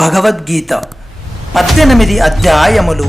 భగవద్గీత పద్దెనిమిది అధ్యాయములు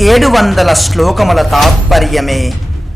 ఏడు వందల శ్లోకముల తాత్పర్యమే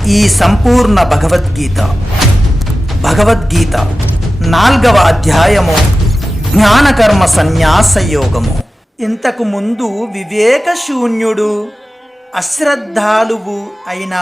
ఈ సంపూర్ణ భగవద్గీత. భగవద్గీత నాల్గవ అధ్యాయము జ్ఞానకర్మ సన్యాస యోగము. ఇంతకు ముందు వివేకశూన్యుడు అశ్రద్ధాలువు అయిన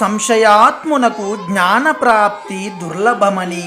సంశయాత్మునకు జ్ఞానప్రాప్తి దుర్లభమని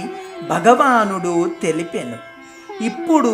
భగవానుడు తెలిపెను. ఇప్పుడు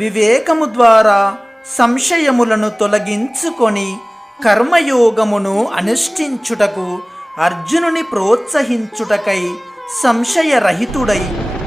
వివేకము ద్వారా సంశయములను తొలగించుకొని కర్మయోగమును అనుష్ఠించుటకు అర్జునుని ప్రోత్సహించుటకై సంశయరహితుడై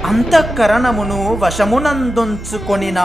అంతఃకరణమును వశమునందుంచుకొనిన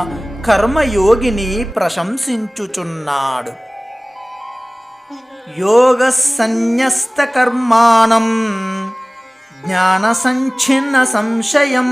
కర్మయోగిని ప్రశంసించుచున్నాడు. యోగ సన్యస్త కర్మాణం జ్ఞాన సంఛిన్న సంశయం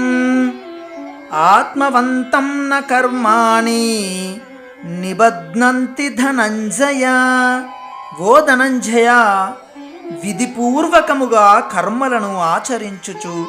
ఆత్మవంతం న కర్మాణి నిబధ్నంతి ధనంజయ. ఓ ధనంజయ విధిపూర్వకముగా కర్మలను ఆచరించుచు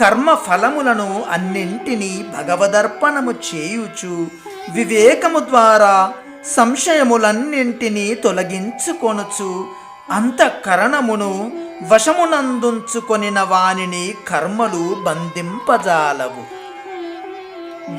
కర్మ ఫలములను అన్నింటినీ భగవదర్పణము చేయుచు వివేకము ద్వారా సంశయములన్నింటినీ తొలగించుకొనుచు అంతఃకరణమును వశమునందుంచుకొనిన వానిని కర్మలు బంధింపజాలవు.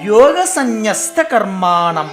యోగ సన్యస్త కర్మాణం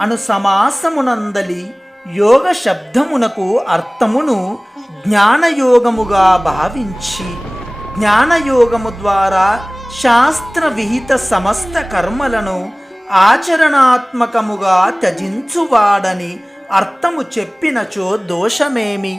అను సమాసమునందలి యోగ శబ్దమునకు అర్థమును జ్ఞానయోగముగా భావించి జ్ఞానయోగము ద్వారా శాస్త్ర విహిత సమస్త కర్మలను ఆచరణాత్మకముగా త్యజించువాడని అర్థము చెప్పినచో దోషమేమి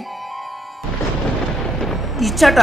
ఇచట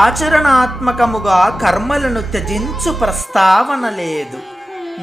ఆచరణాత్మకముగా కర్మలను త్యజించు ప్రస్తావన లేదు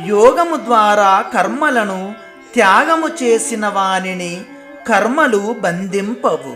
యోగము ద్వారా కర్మలను త్యాగము చేసిన వానిని కర్మలు బంధింపవు.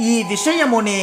ఈ విషయమునే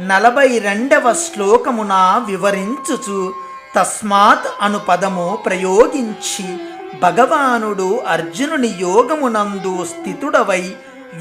నలభై రెండవ శ్లోకమున వివరించుచు తస్మాత్ అను పదము ప్రయోగించి భగవానుడు అర్జునుని యోగమునందు స్థితుడవై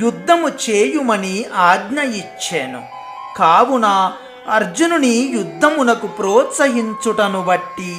యుద్ధము చేయుమని ఆజ్ఞ ఇచ్చాను కావున అర్జునుని యుద్ధమునకు ప్రోత్సహించుటను బట్టి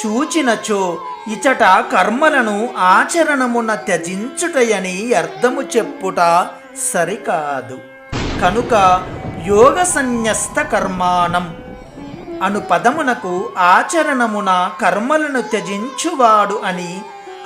చూచినచో ఇచట కర్మలను ఆచరణమున త్యజించుటయని అర్థము చెప్పుట సరికాదు. కనుక యోగ సన్యస్త కర్మాణం అను పదమునకు ఆచరణమున కర్మలను త్యజించువాడు అని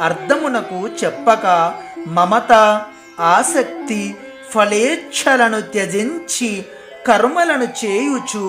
అర్థమునకు చెప్పక మమత ఆసక్తి ఫలేచ్ఛలను త్యజించి కర్మలను చేయుచు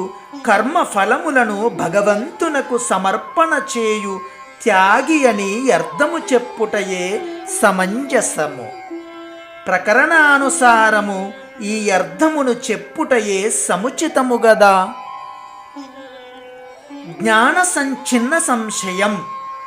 కర్మ ఫలములను భగవంతునకు సమర్పణ చేయు త్యాగి అని అర్థము చెప్పుటయే సమంజసము. ప్రకరణానుసారము ఈ అర్థమును చెప్పుటయే సముచితము గదా? జ్ఞాన సంచిన్న సంశయం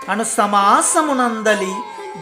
అను సమాసమునందలి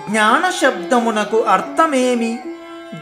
జ్ఞాన శబ్దమునకు అర్థమేమి?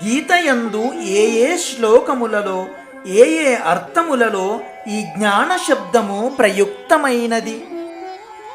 గీతయందు ఏ ఏ శ్లోకములలో ఏ ఏ అర్థములలో ఈ జ్ఞాన శబ్దము ప్రయుక్తమైనది?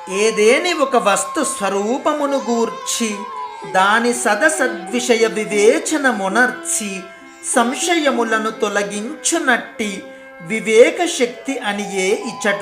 ఏదేని ఒక వస్తు స్వరూపమును గూర్చి దాని సదసద్విషయ వివేచనమునర్చి సంశయములను తొలగించునట్టి వివేక శక్తి అనియే ఇచ్చట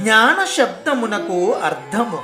జ్ఞాన శబ్దమునకు అర్థము.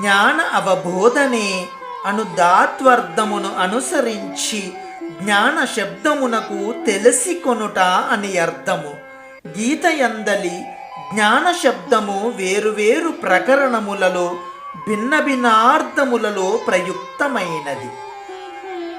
జ్ఞాన అవబోధనే అను దాత్వర్థమును అనుసరించి జ్ఞాన శబ్దమునకు తెలిసి కొనుట అని అర్థము. గీత యందలి శబ్దము వేరువేరు ప్రకరణములలో భిన్న భిన్నార్థములలో ప్రయుక్తమైనది.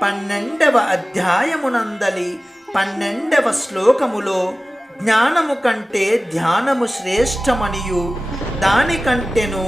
పన్నెండవ అధ్యాయమునందలి పన్నెండవ శ్లోకములో జ్ఞానము కంటే ధ్యానము శ్రేష్టమనియు దానికంటెను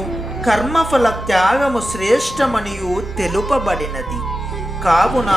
కర్మఫల త్యాగము శ్రేష్టమనియు తెలుపబడినది. కావున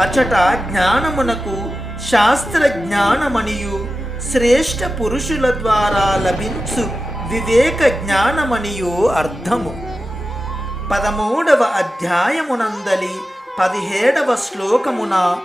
అచట జ్ఞానమునకు శాస్త్ర జ్ఞానమనియు శ్రేష్ఠ పురుషుల ద్వారా లభించు వివేక జ్ఞానమనియు అర్థము. పదమూడవ అధ్యాయమునందలి పదిహేడవ శ్లోకమున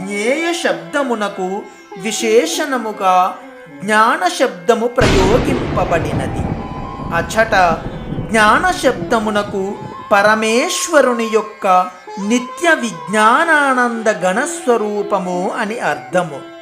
జ్ఞేయ శబ్దమునకు విశేషణముగా జ్ఞాన శబ్దము ప్రయోగింపబడినది. అచట జ్ఞాన శబ్దమునకు పరమేశ్వరుని యొక్క నిత్య విజ్ఞానానంద గణస్వరూపము అని అర్థము.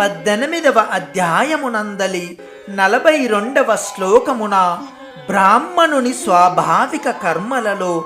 పద్దెనిమిదవ అధ్యాయమునందలి నలభై రెండవ శ్లోకమున బ్రాహ్మణుని స్వాభావిక కర్మలలో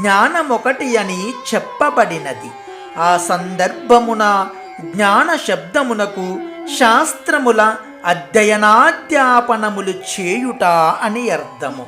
జ్ఞానమొకటి అని చెప్పబడినది. ఆ సందర్భమున జ్ఞాన శబ్దమునకు శాస్త్రముల అధ్యయనాధ్యాపనములు చేయుట అని అర్థము.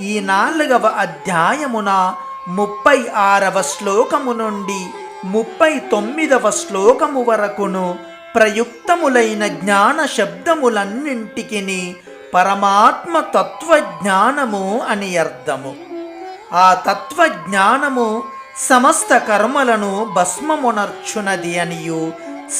ఈ నాలుగవ అధ్యాయమున ముప్పై ఆరవ శ్లోకము నుండి ముప్పై తొమ్మిదవ శ్లోకము వరకును ప్రయుక్తములైన జ్ఞాన శబ్దములన్నింటికి పరమాత్మ తత్వజ్ఞానము అని అర్థము. ఆ తత్వజ్ఞానము సమస్త కర్మలను భస్మమునర్చునది అనియు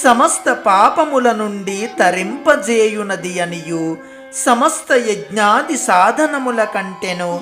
సమస్త పాపముల నుండి తరింపజేయునది అనియు సమస్త యజ్ఞాది సాధనముల కంటెను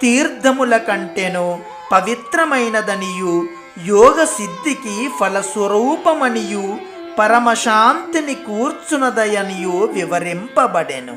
తీర్థముల కంటెను పవిత్రమైనదనియు యోగ సిద్ధికి ఫలస్వరూపమనియు పరమశాంతిని కూర్చునదయనియు వివరింపబడెను.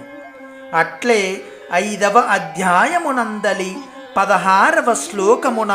అట్లే ఐదవ అధ్యాయమునందలి పదహారవ శ్లోకమున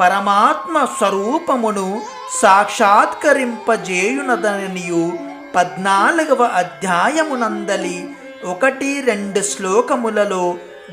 పరమాత్మ స్వరూపమును సాక్షాత్కరింపజేయునదనియు పద్నాలుగవ అధ్యాయమునందలి ఒకటి రెండు శ్లోకములలో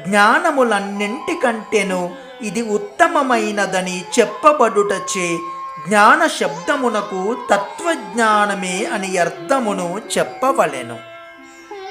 జ్ఞానములన్నింటికంటెను ఇది ఉత్తమమైనదని చెప్పబడుటచే జ్ఞాన శబ్దమునకు తత్వజ్ఞానమే అని అర్థమును చెప్పవలెను.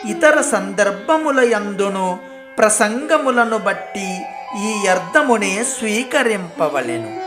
ఇతర సందర్భముల యందును ప్రసంగములను బట్టి ఈ అర్థమునే స్వీకరింపవలెను.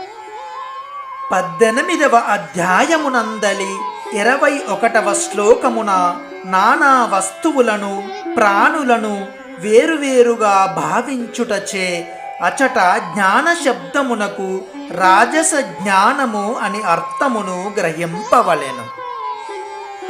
పద్దెనిమిదవ అధ్యాయమునందలి ఇరవై ఒకటవ శ్లోకమున నానా వస్తువులను ప్రాణులను వేరువేరుగా భావించుటచే అచట జ్ఞాన శబ్దమునకు రాజస జ్ఞానము అని అర్థమును గ్రహింపవలెను.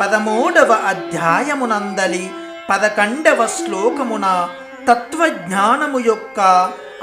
పదమూడవ అధ్యాయమునందలి పదకొండవ శ్లోకమున తత్వజ్ఞానము యొక్క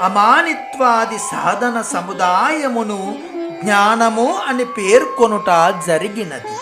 అమానిత్వాది సాధన సముదాయమును జ్ఞానము అని పేర్కొనుట జరిగినది.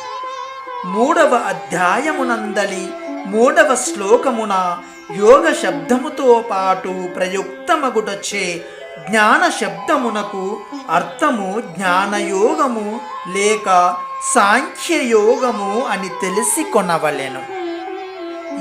మూడవ అధ్యాయమునందలి మూడవ శ్లోకమున యోగ శబ్దముతో పాటు ప్రయుక్తమగుటచే జ్ఞాన శబ్దమునకు అర్థము జ్ఞానయోగము లేక సాంఖ్యయోగము అని తెలిసి కొనవలెను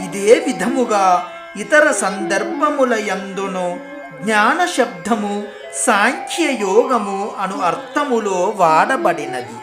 ఇదే విధముగా ఇతర సందర్భముల యందును జ్ఞాన శబ్దము సాంఖ్యయోగము అను అర్థములో వాడబడినది.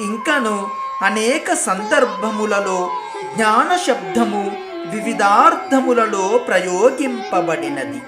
ఇంకను అనేక సందర్భములలో జ్ఞాన శబ్దము వివిధార్థములలో ప్రయోగింపబడినది.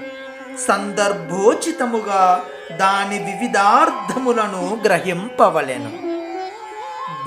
సందర్భోచితముగా దాని వివిధార్థములను గ్రహింపవలెను.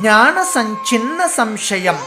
జ్ఞాన సంచిన్న సంశయం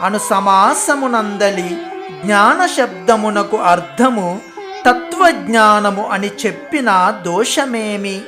అను సమాసమునందలి జ్ఞాన శబ్దమునకు అర్థము తత్వజ్ఞానము అని చెప్పిన దోషమేమి?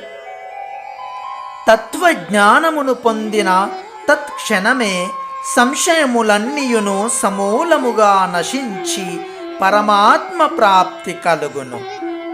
తత్వజ్ఞానమును పొందిన తత్క్షణమే సంశయములన్నీయును సమూలముగా నశించి పరమాత్మ ప్రాప్తి కలుగును.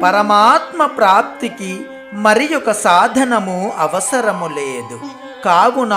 పరమాత్మ ప్రాప్తికి మరి ఒక సాధనము అవసరము లేదు. కావున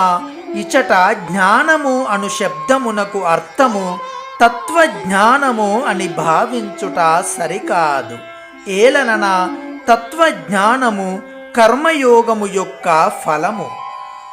ఇచట జ్ఞానము అను శబ్దమునకు అర్థము తత్వజ్ఞానము అని భావించుట సరికాదు. ఏలనన తత్వజ్ఞానము కర్మయోగము యొక్క ఫలము.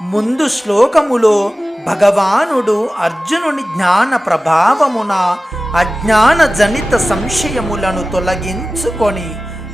ముందు శ్లోకములో భగవానుడు అర్జునుని జ్ఞాన ప్రభావమున అజ్ఞాన జనిత సంశయములను తొలగించుకొని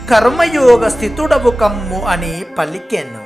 కర్మయోగ స్థితుడవు కమ్ము అని పలికెను.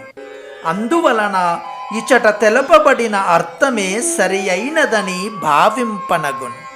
అందువలన ఇచట తెలపబడిన అర్థమే సరి అయినదని భావింపనగును.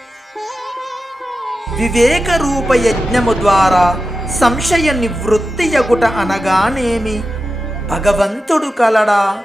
వివేక రూప యజ్ఞము ద్వారా సంశయ నివృత్తియగుట అనగానేమి? భగవంతుడు కలడా?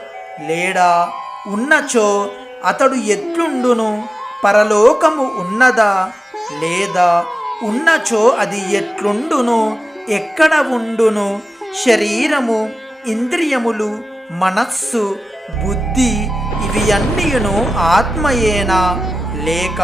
లేడా? ఉన్నచో అతడు ఎట్లుండును? పరలోకము ఉన్నదా? లేదా? ఉన్నచో అది ఎట్లుండును? ఎక్కడ ఉండును? శరీరము ఇంద్రియములు మనస్సు బుద్ధి ఇవి అన్నీయును ఆత్మయేనా? లేక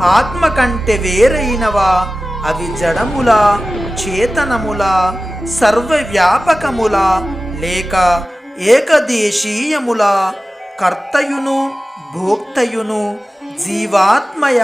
ఆత్మ కంటే వేరైనవా? అవి జడములా చేతనములా సర్వవ్యాపకములా లేక ఏకదేశీయముల కర్తయును భోక్తయును జీవాత్మయ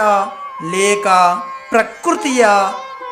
లేక ప్రకృతియ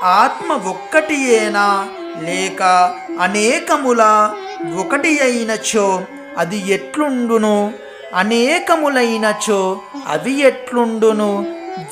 ఆత్మ ఒక్కటియేనా లేక అనేకముల ఒకటి అయినచో అది ఎట్లుండును? అనేకములైనచో అవి ఎట్లుండును?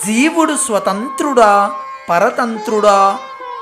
జీవుడు స్వతంత్రుడా పరతంత్రుడా?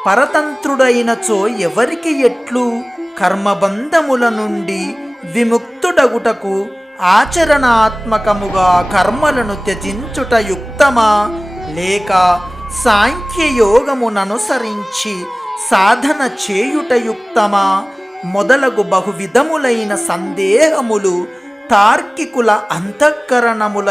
పరతంత్రుడైనచో ఎవరికి ఎట్లు? కర్మబంధముల నుండి విముక్తుడగుటకు ఆచరణాత్మకముగా కర్మలను త్యజించుట యుక్తమా? లేక సాంఖ్యయోగముననుసరించి సాధన చేయుట యుక్తమా? మొదలగు బహువిధములైన సందేహములు తార్కికుల అంతఃకరణముల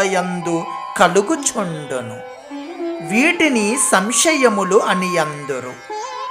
యందు కలుగుచుండును. వీటిని సంశయములు అని అందురు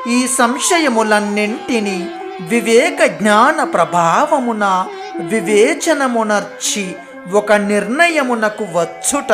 ఈ సంశయములన్నింటినీ వివేక జ్ఞాన ప్రభావమున వివేచనమునర్చి ఒక నిర్ణయమునకు వచ్చుట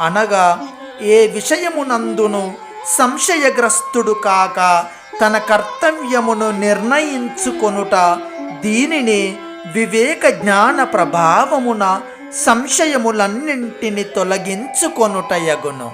అనగా ఏ విషయమునందును సంశయగ్రస్తుడు కాక తన కర్తవ్యమును నిర్ణయించుకొనుట దీనిని వివేక జ్ఞాన ప్రభావమున సంశయములన్నింటిని తొలగించుకొనుటయగును.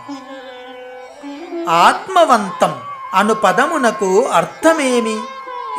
ఆత్మవంతం అను పదమునకు అర్థమేమి?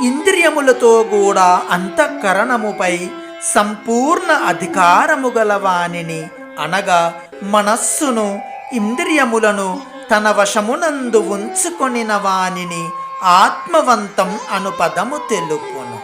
ఇంద్రియములతో కూడా అంతఃకరణముపై సంపూర్ణ అధికారము గల వానిని అనగా మనస్సును ఇంద్రియములను తన వశమునందు ఉంచుకొనిన వానిని ఆత్మవంతం అను పదము తెలుపును.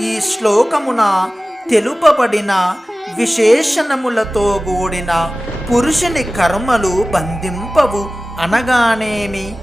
ఈ శ్లోకమున తెలుపబడిన విశేషణములతో కూడిన పురుషుని కర్మలు బంధింపవు అనగానేమి?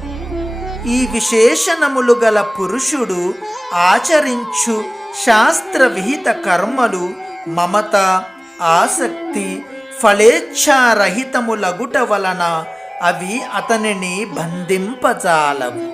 ఈ విశేషణములు గల పురుషుడు ఆచరించు శాస్త్ర విహిత కర్మలు మమత ఆసక్తి ఫలేచ్ఛారహితములగుట వలన అవి అతనిని బంధింపజాలవు.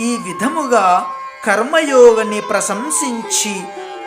ఈ విధముగా కర్మయోగని ప్రశంసించి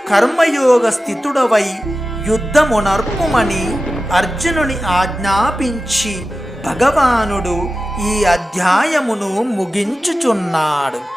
కర్మయోగ స్థితుడవై యుద్ధమునర్పుమని అర్జునుని ఆజ్ఞాపించి భగవానుడు ఈ అధ్యాయమును ముగించుచున్నాడు.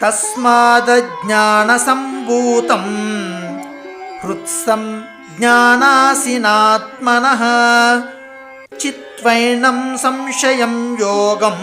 తస్మాదజ్ఞానసంభూతం హృత్సం జ్ఞానాసినాత్మన చిత్వైనం సంశయం యోగం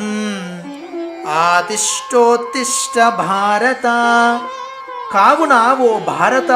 ఆతిష్టోత్తిష్ట భారత కావున ఓ భారత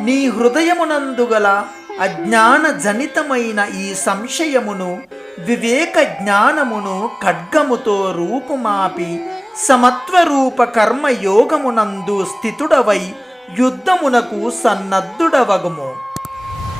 నీ హృదయమునందుగల అజ్ఞాన జనితమైన ఈ సంశయమును వివేక జ్ఞానమును ఖడ్గముతో రూపుమాపి సమత్వరూప కర్మ యోగమునందు స్థితుడవై యుద్ధమునకు సన్నద్ధుడవగుము.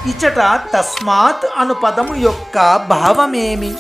ఇచట తస్మాత్ అను పదము యొక్క భావమేమి?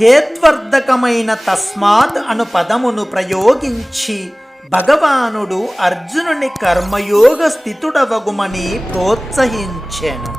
హేత్వర్ధకమైన తస్మాత్ అను పదమును ప్రయోగించి భగవానుడు అర్జునుని కర్మయోగ స్థితుడవగుమని ప్రోత్సహించాను.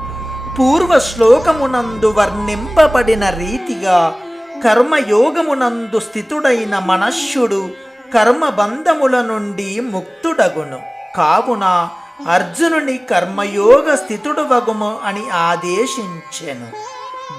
పూర్వ శ్లోకమునందు వర్ణింపబడిన రీతిగా కర్మయోగమునందు స్థితుడైన మనష్యుడు కర్మబంధముల నుండి ముక్తుడగును. కావున అర్జునుని కర్మయోగ స్థితుడవగుము అని ఆదేశించెను.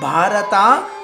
భారత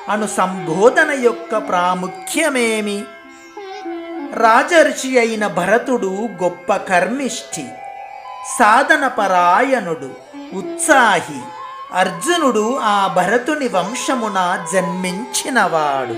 అను సంబోధన యొక్క ప్రాముఖ్యమేమి? రాజర్షి అయిన భరతుడు గొప్ప కర్మిష్ఠి సాధనపరాయణుడు ఉత్సాహి అర్జునుడు ఆ భరతుని వంశమున జన్మించినవాడు.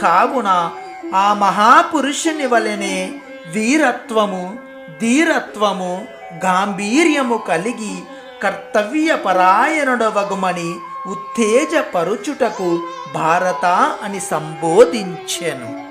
కావున ఆ మహాపురుషుని వలనే వీరత్వము ధీరత్వము గాంభీర్యము కలిగి కర్తవ్యపరాయణుడవగుమని ఉత్తేజపరుచుటకు భారత అని సంబోధించెను.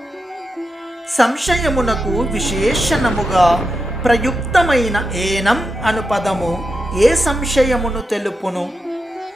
సంశయమునకు విశేషణముగా ప్రయుక్తమైన ఏనం అను పదము ఏ సంశయమును తెలుపును?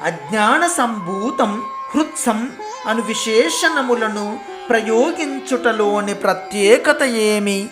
అజ్ఞాన సంభూతం హృత్సం అను విశేషణములను ప్రయోగించుటలోని ప్రత్యేకత ఏమి?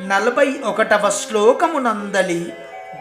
నలభై ఒకటవ శ్లోకమునందలి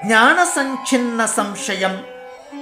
జ్ఞాన సంచిన్న సంశయం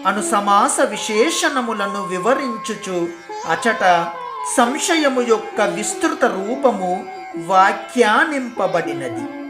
అను సమాస విశేషణములను వివరించుచు అచట సంశయము యొక్క విస్తృత రూపము వాక్యానింపబడినది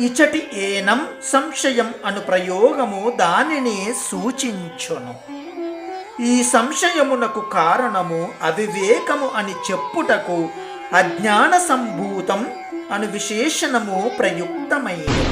ఇచటి ఏనం సంశయం అను ప్రయోగము దానిని సూచించును. ఈ సంశయమునకు కారణము అవివేకము అని చెప్పుటకు అజ్ఞాన సంభూతం అను విశేషణము ప్రయుక్తమైనది.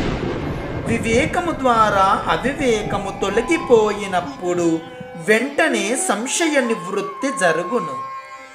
వివేకము ద్వారా అవివేకము తొలగిపోయినప్పుడు వెంటనే సంశయ నివృత్తి జరుగును.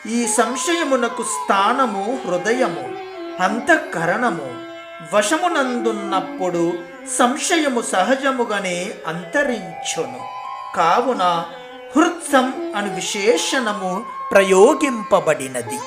ఈ సంశయమునకు స్థానము హృదయము అంతఃకరణము వశమునందున్నప్పుడు సంశయము సహజముగానే అంతరించును. కావున హృత్సం అను విశేషణము ప్రయోగింపబడినది.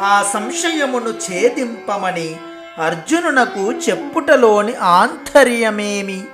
ఆ సంశయమును ఛేదింపమని అర్జునునకు చెప్పుటలోని ఆంతర్యమేమి?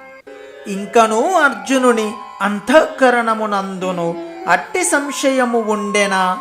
ఇంకనూ అర్జునుని అంతఃకరణమునందును అట్టి సంశయము ఉండెనా?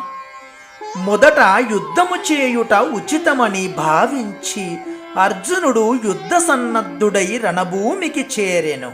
మొదట యుద్ధము చేయుట ఉచితమని భావించి అర్జునుడు యుద్ధ సన్నద్ధుడై రణభూమికి చేరెను.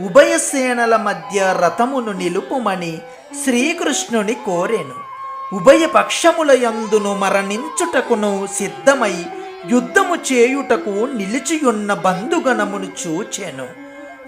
ఉభయసేనల మధ్య రథమును నిలుపుమని శ్రీకృష్ణుని కోరెను. ఉభయ పక్షముల యందును మరణించుటకును సిద్ధమై యుద్ధము చేయుటకు నిలిచియున్న బంధుగణమును చూచెను.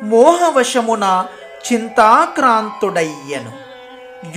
మోహవశమున చింతాక్రాంతుడయ్యను.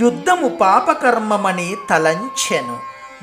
యుద్ధము పాపకర్మమని తలంచెను.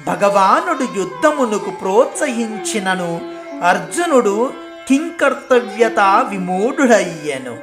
భగవానుడు యుద్ధమునకు ప్రోత్సహించినను. అర్జునుడు కింకర్తవ్యత విమూఢుడయ్యెను.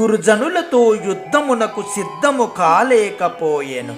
గురుజనులతో యుద్ధమునకు సిద్ధము కాలేకపోయెను.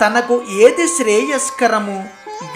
తనకు ఏది శ్రేయస్కరము?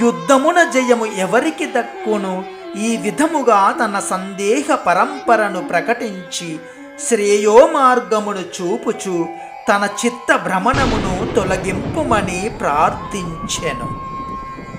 యుద్ధమున జయము ఎవరికి దక్కును? ఈ విధముగా తన సందేహ పరంపరను ప్రకటించి శ్రేయో మార్గమును చూపుచు తన చిత్త భ్రమణమును తొలగింపుమని ప్రార్థించెను.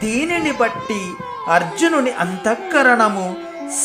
దీనిని బట్టి అర్జునుని అంతఃకరణము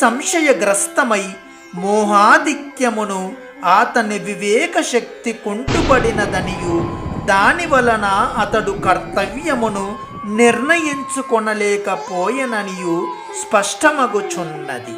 సంశయగ్రస్తమై మోహాధిక్యమును అతని వివేక శక్తి కుంటుపడినదనియు దాని వలన అతడు కర్తవ్యమును నిర్ణయించుకొనలేకపోయెననియు స్పష్టమగుచున్నది.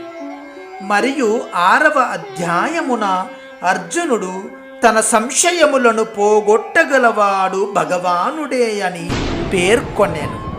మరియు ఆరవ అధ్యాయమున అర్జునుడు తన సంశయములను పోగొట్టగలవాడు భగవానుడే అని పేర్కొనెను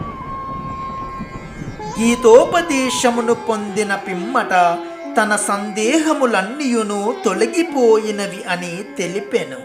గీతోపదేశమును పొందిన పిమ్మట తన సందేహములన్నీయును తొలగిపోయినవి అని తెలిపెను.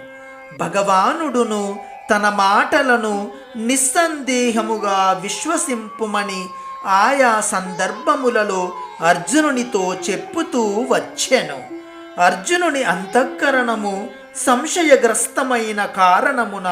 భగవానుడును తన మాటలను నిస్సందేహముగా విశ్వసింపుమని ఆయా సందర్భములలో అర్జునునితో చెప్పుతూ వచ్చెను. అర్జునుని అంతఃకరణము సంశయగ్రస్తమైన కారణమున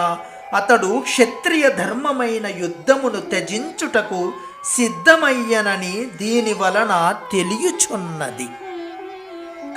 అతడు క్షత్రియ ధర్మమైన యుద్ధమును త్యజించుటకు సిద్ధమయ్యనని దీని వలన తెలియచున్నది.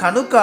కనుక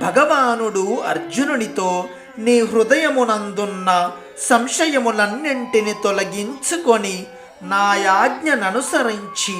భగవానుడు అర్జునునితో నీ హృదయమునందున్న సంశయములన్నింటిని తొలగించుకొని నా యాజ్ఞననుసరించి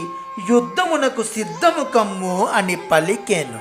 యుద్ధమునకు సిద్ధము కమ్ము అని పలికెను.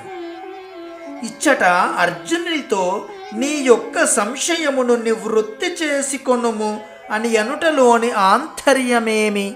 ఇచ్చట అర్జునునితో నీ యొక్క సంశయమును నివృత్తి చేసుకొనుము అని అనుటలోని ఆంతర్యమేమి?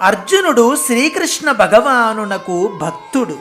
అర్జునుడు శ్రీకృష్ణ భగవానునకు భక్తుడు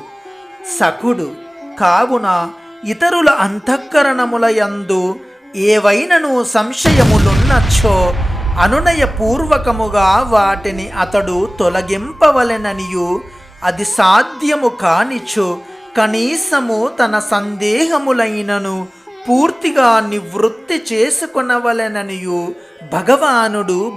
సఖుడు కావున ఇతరుల అంతఃకరణముల యందు ఏవైనను సంశయములున్నచ్చో అనునయపూర్వకముగా వాటిని అతడు తొలగింపవలెననియు అది సాధ్యము కానిచో కనీసము తన సందేహములైనను పూర్తిగా నివృత్తి చేసుకొనవలెననియు భగవానుడు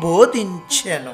బోధించెను.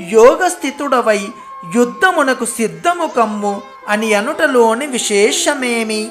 యోగస్థితుడవై యుద్ధమునకు సిద్ధము కమ్ము అని అనుటలోని విశేషమేమి?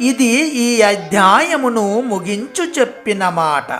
ఇది ఈ అధ్యాయమును ముగించు చెప్పిన మాట.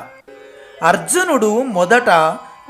అర్జునుడు మొదట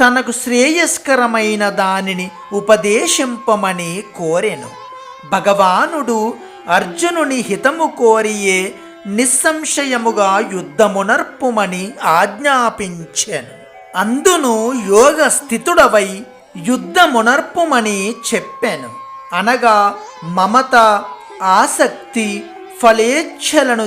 తనకు శ్రేయస్కరమైన దానిని ఉపదేశింపమని కోరెను. భగవానుడు అర్జునుని హితము కోరియే నిస్సంశయముగా యుద్ధమునర్పుమని ఆజ్ఞాపించెను. అందును యోగ స్థితుడవై యుద్ధమునర్పుమని చెప్పాను. అనగా మమత ఆసక్తి ఫలేచ్ఛలను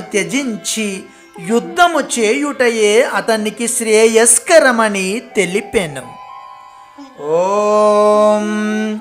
త్యజించి యుద్ధము చేయుటయే అతనికి శ్రేయస్కరమని తెలిపెను. ఓం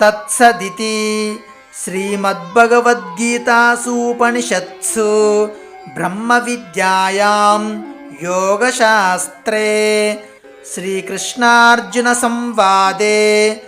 తత్సదితి శ్రీమద్భగవద్గీతాసూపనిషత్సు బ్రహ్మ విద్యాయాం యోగశాస్త్రే. శ్రీకృష్ణార్జున సంవాదే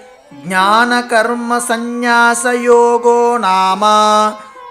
జ్ఞానకర్మ సన్యాసయోగో నామ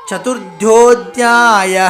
చతుర్థోధ్యాయ.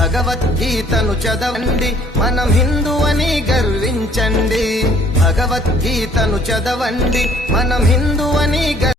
భగవద్గీతను చదవండి మనం హిందూ అని గర్వించండి. భగవద్గీతను చదవండి మనం హిందూ అని గర్వ